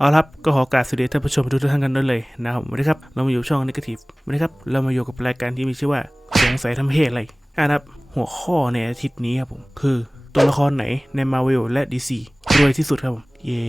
เอาละครับก็ขอกราบสวัสดีท่านผู้ชมทุกท่านกันด้วยเลยนะครับสวัสดีครับเรามาอยู่ช่องนิเกทีฟวันนี้ครับเรามาอยู่กับรายการที่มีชื่อว่าสงสัยทำเพศอะไรอะนะครับหัวข้อในอาทิตย์นี้ครับผมคือตัวละครไหนในมา r v เวลและ DC รวยที่สุดครับผมเย้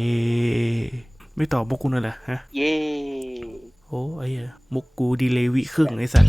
ไม่ตอบมุกกูเลยเหรอฮะเย้โอ้ไอ้เหี้ยมุกกูดีเลย์วิครึ่งไอ้สัส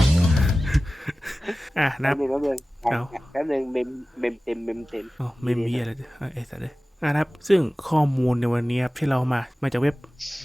อะนะคแป๊รับบนึงแป๊บนึงเอาแป๊บนึงเมมเมมเต็มเมมเต็มอ๋อไม่มีอะไรเลยอะไอ้สัสเลยอะ นะครับ ซึ่งข้อมูลในวันนี้ครับที่เรามามาจากเว็บ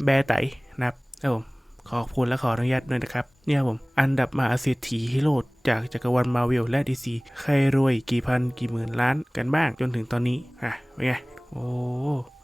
แบร์ไตนะครับครับผมขอบคุณและขออนุญาตด้วยนะครับ เนี่ยครับผม อันดับมหาเศรษฐีฮีโร่จากจักรวาลมาเวลและดีซีใครรวยกี่พันกี่หมื่นล้านกันบ้างจนถึงตอนนี้ อะเป็นไง โอ้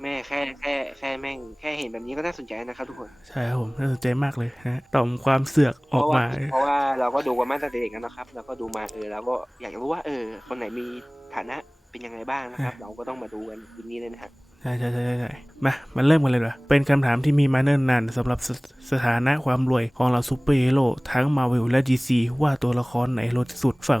แม่แค่แค่แค่แม่งแค่เห็นแบบนี้ก็น่าสนใจนะครับทุกคน ใช่ครับผม น่าสนใจมากเลยนะต่อมความเสือกเพออกราะว่ามา เพราะว่าเราก็ดูกันมาตั้งแต่เด็กกันนะครับ เราก็ดูมาเออเราก็อยากรู้ว่าเออ คนไหนมีฐานะ เป็นยังไงบ้างนะครับ เราก็ต้องมาดูกันทีนี้เลยนะครับใช่ใช่ใช่ใช่ใช่มา มาเริ่มกันเลยดีกว่าเป็นคำถามที่มีมาเนิ่นนานสำหรับสสถานะความรวยของเราซูเปอร์ฮีโร่ทั้งมาเวลและ DC ว่าตัวละครไหนรวยที่สุดฝั่ง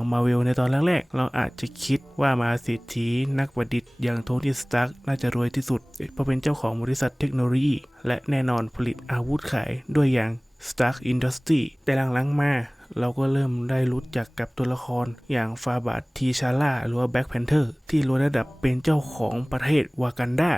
มาเวลในตอนแรกๆ เราอาจจะคิดว่ามาเศรษฐีนักประดิษฐ์อย่างโทนี่สตาร์กน่าจะรวยที่สุด เพราะเป็นเจ้าของบริษัทเทคโนโลยี และแน่นอนผลิตอาวุธขายด้วยอย่าง Stark Industry แต่หลังๆมา เราก็เริ่มได้รู้จักกับตัวละครอย่างฟาบาดทีชาร่าหรือว่าแบ็คแพนเทอร์ที่รวยระดับเป็นเจ้าของประเทศวากันดา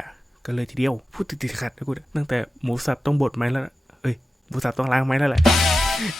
กันเลยทีเดียว พูดติดขัดนะกูตั้งแต่หมูสับต้องบดไหมแล้วเอ้ยหมูสับต้องล้างไหมแล้วแหละ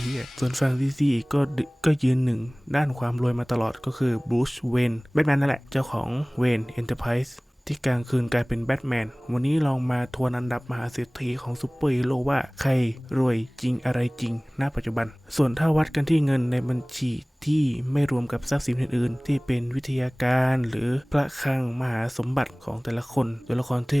เฮียส่วนฝั่งดีซีก็ก็ยืนหนึ่งด้านความรวยมาตลอดก็คือบรูซเวนแบทแมนนั่นแหละ เจ้าของเวนเอ็นเตอร์ไพรส์ ที่กลางคืนกลายเป็นแบทแมน วันนี้ลองมาทวนอันดับมหาเศรษฐีของซูเปอร์ฮีโร่ว่าใครรวยจริงอะไรจริง ณ ปัจจุบัน ส่วนถ้าวัดกันที่เงินในบัญชีที่ไม่รวมกับทรัพย์สินอื่นๆ ที่เป็นวิทยาการหรือพระคลังมหาสมบัติของแต่ละคน ตัวละครที่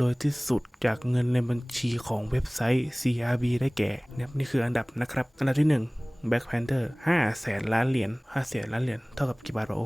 รวยที่สุดจากเงินในบัญชีของเว็บไซต์ CRB ได้แก่นี่นี่คืออันดับนะครับ อันดับที่1 Black Panther 5แสนล้านเหรียญ5แสนล้านเหรียญ เท่ากับกี่บาทวะโอ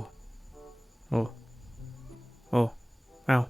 โอ้โอ้เอ้า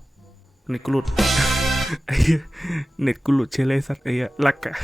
เน็ตกูหลุดไอ้เฮียเน็ตกูหลุดเชยเลยสัตว์ไอ้เหี้ยลักอะ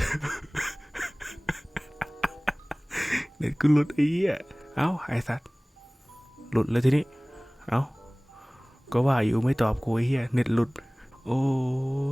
เน็ตกูหลุดไอ้เหี้ยเอ้าไอ้สัตว์หลุดเลยทีนี้เอ้าก็ว่าอยู่ไม่ตอบกูไอ้เหี้ยเน็ตหลุด โอ้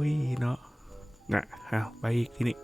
ยเนาะน่ะเอาไปอีกทีนี้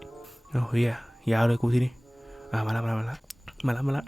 เอาเฮียยาวเลยกูทีนี้อ่ามาล้วมาล้วมาล้วมาล้วมาล้ว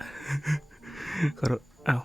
ก็เอา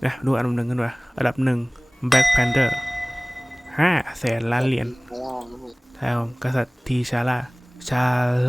เนี่ยดูอันดับหนึ่งกันวะอันดับหนึ่ง Black Panther ห้าแสนล้านเหรียญเพราะว่านะครับทางกษัตริย์ทีชาร่าชา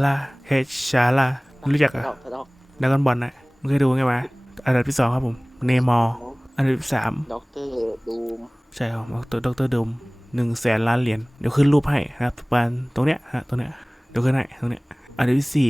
ร่าเฮชชาร่ารู้จักเหรถ้าอะถ้าต้องดากอนบอลนะมึงเคยดูไงวะอันดับที่สองครับผม เนมอร์อันดับที่สามด็อกเตอร์ดูมใช่ครับดรดรดมหนึ่งแสนล้านเหรียญเดี๋ยวขึ้นรูปให้นะครับประมาณตรงเนี้ยฮะตรงเนี้ยเดี๋ยวขึ้นให้ตรงเนี้ยอันดับที่สี่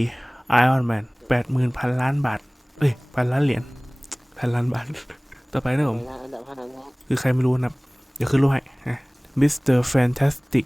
ไอออนแมนแปดหมื่นพันล้านบาทเอ้ยพันล้านเหรียญพันล้านบาทต่อไปนะผมอันดับห้านะคือใครไม่รู้นะครับเดี๋ยวขึ้นรูปให้ มิสเตอร์แฟนตาสติก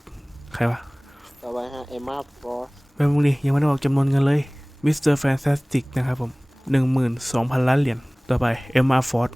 ใครวะต่อไปฮะเอมมาฟอสไปมึงดิยังไม่ได้บอกจำนวนเงินเลยมิสเตอร์แฟนตาสติกนะครับผมหนึ่งหมื่นสองพันล้านเหรียญต่อไปเอ็มอาร์ฟอร์ด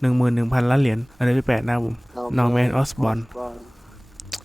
หนึ่งหมื่นหนึ่งพันล้านเหรียญอันดับที่แปดนะครับผม Norman Osborn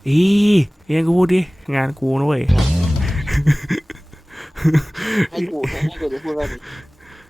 อียังกูพูดดิ งานกูนะเว้ยให้กูให้ให้กูจะพูดว่าดิ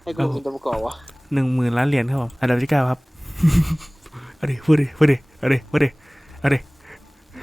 ให้กูเป็นตัวประกอบวะหนึ่งหมื่นล้านเหรียญครับผมอันดับที่เก้าครับเอาดิพูดดิพูดดิเอาดิพูดดิเอาดิ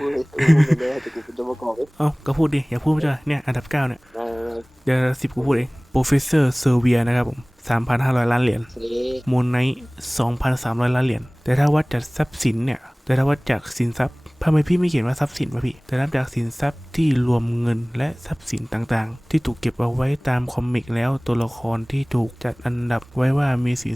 พูดเลยพูดไปเลยแต่กูเป็นตัวประกอบเว้ยเอ้าก็พูดดิ อย่าพูดไม่ใช่เนี่ยอันดับเก้าเนี่ยเออเดี๋ยวสิบกูพูดเอง Professor Xavier นะครับผมสามพันห้าร้อยล้านเหรียญสเลมูนไนท์สองพันสามร้อยล้านเหรียญแต่ถ้าวัดจากทรัพย์สินเนี่ย แต่ถ้าวัดจากสินทรัพย์ทำไมพี่ไม่เขียนว่าทรัพย์สินวะพี่ แต่นับจากสินทรัพย์ที่รวมเงินและทรัพย์สินต่างๆ ที่ถูกเก็บเอาไว้ตามคอมิกแล้วตัวละครที่ถูกจัดอันดับไว้ว่ามีสิน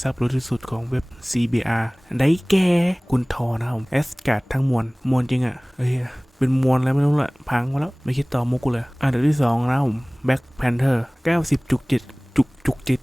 ทรัพย์รวยที่สุดของเว็บ CBR ได้แก่กุนทอนะครับผมเอสการ์ดทั้งมวลมวลจริงอะ่ะเอ้ยเป็นมวลอะไรไม่รู้ละพังมาแล้วไม่คิดต่อมุกกูเลยอันดับที่สองนะครับผมแบ็คแพนเทอร์เก้าสิบจุกจิตจุกจุกจิต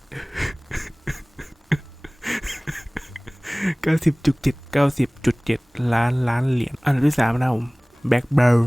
เก้าสิบจุดเจ็ดเก้าสิบจุดเจ็ดล้านล้านเหรียญอันดับที่สามนะผมแบ็กเบล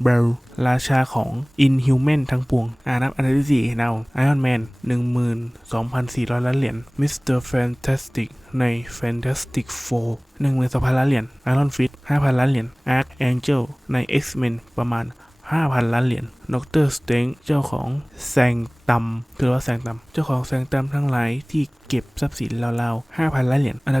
เบลราชาของ Inhuman ทั้งปวง อ่านับอันดับที่สี่นะครับไอออนแมนหนึ่งหมื่นสองพันสี่ร้อยล้านเหรียญมิสเตอร์แฟนตาสติกใน Fantastic Four หนึ่งหมื่นสองพันล้านเหรียญไอรอนฟิตห้าพันล้านเหรียญอาร์คแองเจลใน X-Men ประมาณ 5,000 ล้านเหรียญดรสเต็งเจ้าของแซงตำคือว่าแซงตำเจ้าของแซงตำทั้งหลายที่เก็บทรัพย์สินราวๆ5,000 ล้านเหรียญ อันดั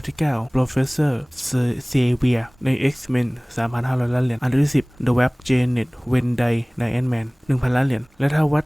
บที่ 9 Professor Xavier ใน X-Men 3,500 ล้านเหรียญ อันดับที่ 10 The Web Janet Wendy ใน Ant-Man 1,000 ล้านเหรียญ และถ้าวัด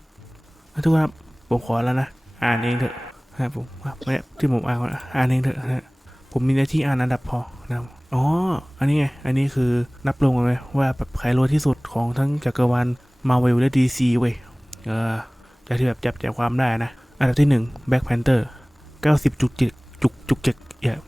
ทุกคนครับผมขอแล้วนะ อ่านเองเถอะนะครับผมไม่ที่ผมอ่านอนนะอ่านเองเถอะนะผมมีหน้าที่อ่านอันดับพอนะครับ อ๋อ อันนี้ไง อันนี้คือนับลงเลยไหมว่าแบบใครรวยที่สุดของทั้งจักรวาลมาเวลและ DC เว้ย เออจากที่แบบจับใจความได้นะ อันดับที่1 Black Panther 90.7จุดเจ็ดจุกจุกเจ็ดเอ่อ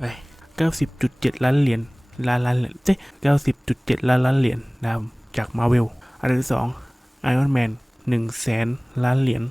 ไอ้90.7ล้านเหรียญล้านล้านเหรียญเจ๊90.7ล้านล้านเหรียญนะครับจากมาเวลอันดับที่2 Iron Man 1แสนล้านเหรียญ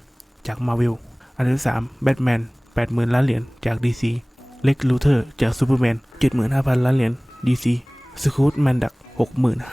จากมาเวลอันดับที่3 Batman 80,000ล้านเหรียญจาก DC เล็กลูเทอร์จากซูเปอร์แมน 75,000 ล้านเหรียญ DC สกูตแมนดัก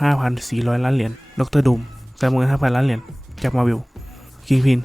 65,400 ล้านเหรียญ ดรดูม35,000 ล้านเหรียญ จากมาเวลคิงพิน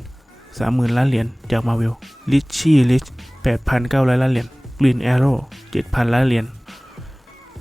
30,000 ล้านเหรียญ จากมาเวลลิชชี่ลิช8,900 ล้านเหรียญ กรีนแอโร่7,000 ล้านเหรียญ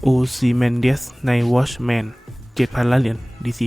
โอซีเมนเดสใน Watchmen 7,000 ล้านเหรียญ DC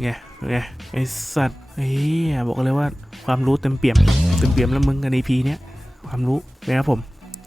ไงไงไอสัตว์เฮ้ยบอกเลยว่าความรู้เต็มเปี่ยม เต็มเปี่ยมแล้วมึงกันในพีเนี้ยความรู้นะครับผม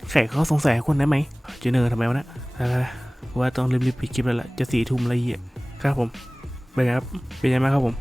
แขกเขาสงสัยคนได้ไหมเจเนอร์ทำไมวะนะว่าต้องรีบๆปิดคลิปแล้วล่ะจะสี่ทุ่มละเอียดครับผมเป็นไงครับเป็นยังไงบ้างครับผม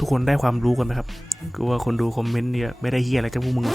ทุกคนได้ความรู้กันไหมครับกูว่าคนดูคอมเมนต์เนี่ยไม่ได้เฮียอะไรจากพวกมึง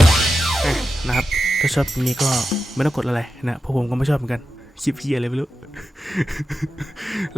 นะครับถ้าชอบคลิปนี้ก็ไม่ต้องกดอะไรนะเพราะผมก็ไม่ชอบเหมือนกันคลิปเฮียอะไรไม่รู้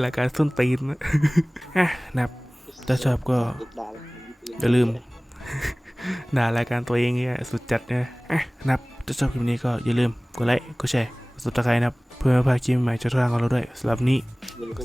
รายการส้นตีนนะนะครับถ้าชอบก็อย่าลืมด่ารายการตัวเองเนี่ยสุดจัดนะนะครับถ้าชอบคลิปนี้ก็อย่าลืม กดไลค์ กดแชร์ กดซับสไครต์นะครับ เพื่อไม่พลาดคลิปใหม่จากทางของเราด้วยสำหรับนี้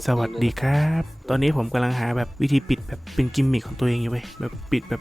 สวัสดีครับ ตอนนี้ผมกำลังหาแบบวิธีปิดแบบเป็นกิมมิคของตัวเองอยู่เว้ยแบบปิดแบบ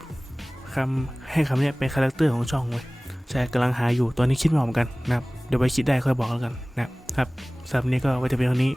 คำให้คำเนี้ยเป็นคาแรคเตอร์ของช่องเว้ยใช่กำลังหาอยู่ตอนนี้คิดไม่ออกเหมือนกันนะครับ เดี๋ยวไปคิดได้ค่อยบอกแล้วกันนะครับครับสำหรับนี้ก็ไว้จะเป็นเท่านี้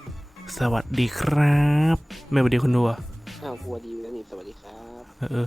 สวัสดีครับไม่สวัสดีคุณดูอะอ้าวกลัวดีแล้วนี่สวัสดีครับ เออเออ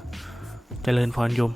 เจริญพรโยม